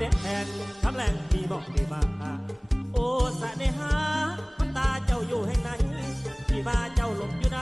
เด็ดแทคำแรงมีบอกมีมาโอ้สะเนหามันตาเจ้าอยู่ให้ไหนพี่มาเจ้าหลบอยู่ไหน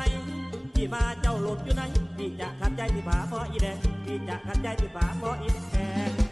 พี่มาเจ้าหลบอยู่ไหนพี่จะขัดใจพี่ผาพราอีแดงพี่จะขัดใจพี่ผาพราอีแดง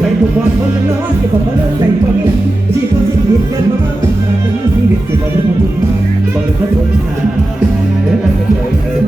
ไปทุกวันคนละน้อยเก็บของมาเลิกใส่ไปเนี่ยชีพสิ้นคิดกันมาบ้างอาจจะมีชีวิตที่เราได้มาพูดมาบอกเลยว่าทนทาเดี๋ยวาจะเฉเออ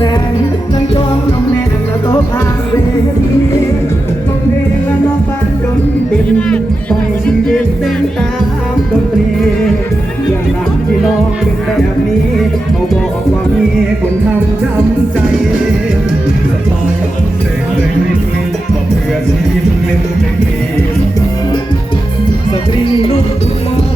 แสงนั้นก็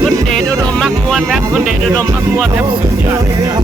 คุณเดชอุดมมักมวนครับ คุณเดชอุดมมักมวนครับสุดยอดครับ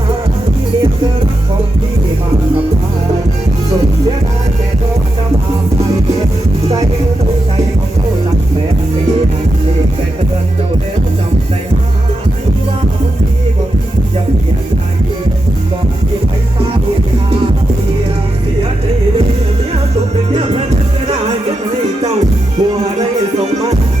บัวได้สมมา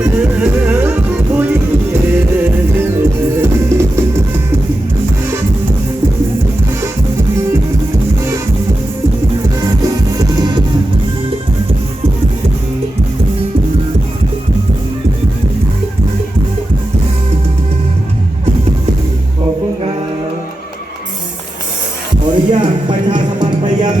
ย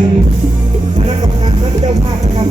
คณะกรรมการท่านเจ้าภาพนะครับ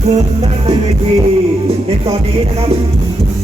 เชิญด้านในเวทีในตอนนี้นะครับ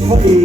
พอดี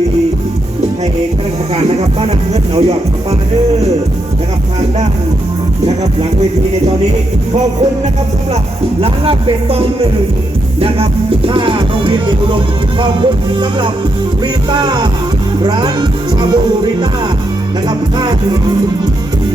ให้เองคณะกรรมการนะครับบ้านนักเงินเอาหยอดปาเดอร์นะครับทางด้านนะครับหลังเวทีในตอนนี้ขอบคุณนะครับสำหรับร้านลาบเป็ดตองหนึ่งนะครับหน้าโรงเรียนอินอุดมขอบคุณสำหรับรีต้าร้านชาบูรีต้านะครับข้าง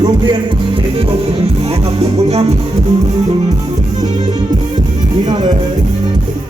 โรงเรียนอินอุดมนะครับขอบคุณครับนี่ก็เลย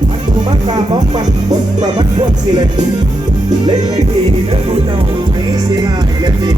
มันคูมักตาบ้องปันบนประมัดพวกสิเลยเล่นให้ดีเนื้อคุณเจ้าไอ้เสียหายอย่าดี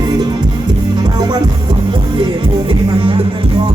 มาวันของพวกเย่ผู้มีมันนั้นนั่นก็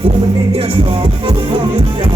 ผู้มันมีเนี่ยสองผู้พ่อมีเจ้า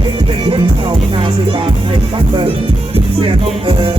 ไอ้เป็นคนเข่านาสิบาให้ตั้งเบิร์เสียน้องเออ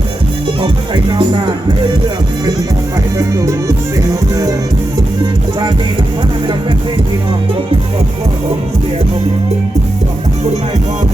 ออกไปนอกด้านเรื่องเป็นกองไปป็นดูเสียน้องเออ ชาติพัฒนาเป็นเพลงที่น้องผมบอกว่าผมเสียผมขอบคุณนายพร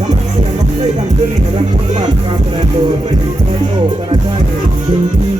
สำหรับเสียงของเคยทำขึ้นรับผลบาทการแสดงโดยไม่มีโนโชคธนาชัย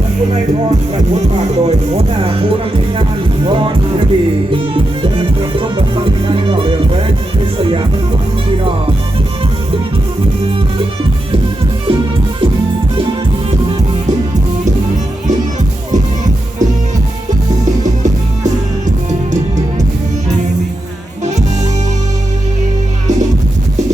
ขอบคุณนายพรรับผลบาทโดยหัวหน้าผู้นำงานพรกระดีเดินเกือบชมแบบฟังงานเราเรื่องแรกที่สยามพี่น้อง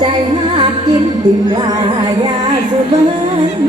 ใจหากกินติ่มลายาสุเบิน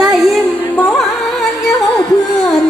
ละยิ้มบอนเย้าเพื่อน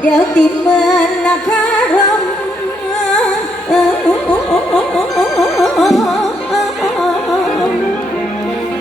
เดี๋ยวติดเมือนนะคารม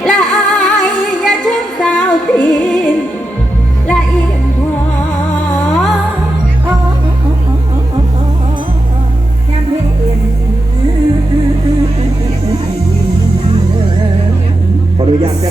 ละอายอย่าเชื่อสาวตี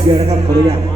เดียวนะครับขออนุญาต